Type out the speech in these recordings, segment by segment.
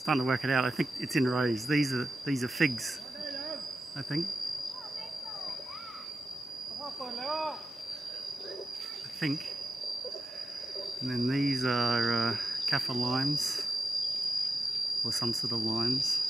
Starting to work it out. I think it's in rows. These are these are figs. I think. I think. And then these are uh, kaffir limes or some sort of limes.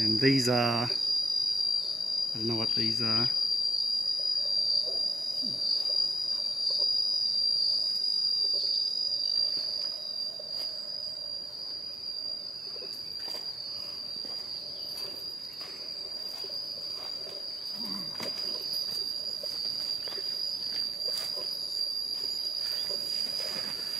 And these are, I don't know what these are.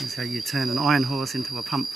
This is how you turn an iron horse into a pump.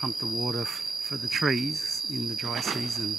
Pump the water for the trees in the dry season.